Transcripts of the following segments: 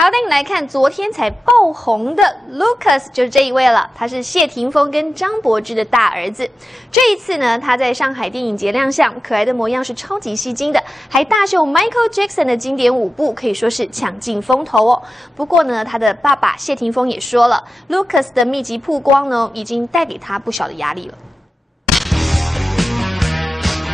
好，带你来看昨天才爆红的 Lucas，就是这一位了。他是谢霆锋跟张柏芝的大儿子。这一次呢，他在上海电影节亮相，可爱的模样是超级吸睛的，还大秀 Michael Jackson 的经典舞步，可以说是抢尽风头哦。不过呢，他的爸爸谢霆锋也说了，Lucas 的密集曝光呢，已经带给他不小的压力了。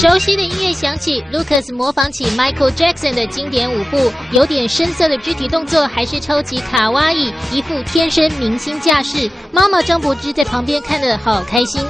熟悉的音乐响起，Lucas 模仿起 Michael Jackson 的经典舞步，有点深色的肢体动作，还是超级卡哇伊，一副天生明星架势。妈妈张柏芝在旁边看得好开心。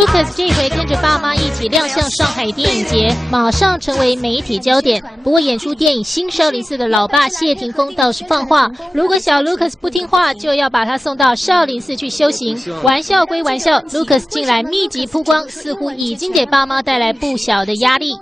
Lucas 这回跟着爸妈一起亮相上海电影节，马上成为媒体焦点。不过演出电影《新少林寺》的老爸谢霆锋倒是放话，如果小 Lucas 不听话，就要把他送到少林寺去修行。玩笑归玩笑，Lucas 近来密集曝光，似乎已经给爸妈带来不小的压力。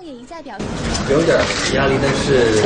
有点压力，但是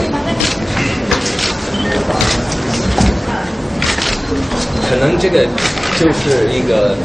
可能这个就是一个。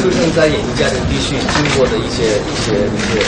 出生在演艺家庭必须经过的一些一些一些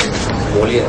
磨练。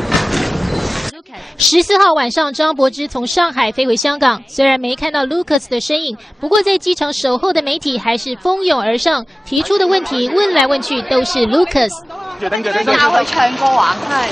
十四号晚上，张柏芝从上海飞回香港，虽然没看到 Lucas 的身影，不过在机场守候的媒体还是蜂拥而上，提出的问题问来问去都是 Lucas。教佢唱歌啊，係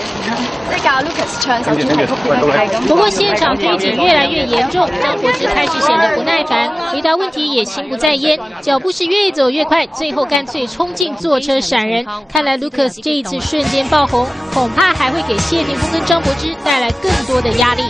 即係教 Lucas 唱首主題曲係咁。不过现场推挤越来越严重，张柏芝开始显得不耐烦，回答问题也心不在焉，脚步是越走越快，最后干脆冲进坐车闪人。看来 Lucas 这一次瞬间爆红，恐怕还会给谢霆锋跟张柏芝带来更多的压力。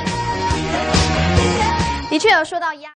的确有说到压。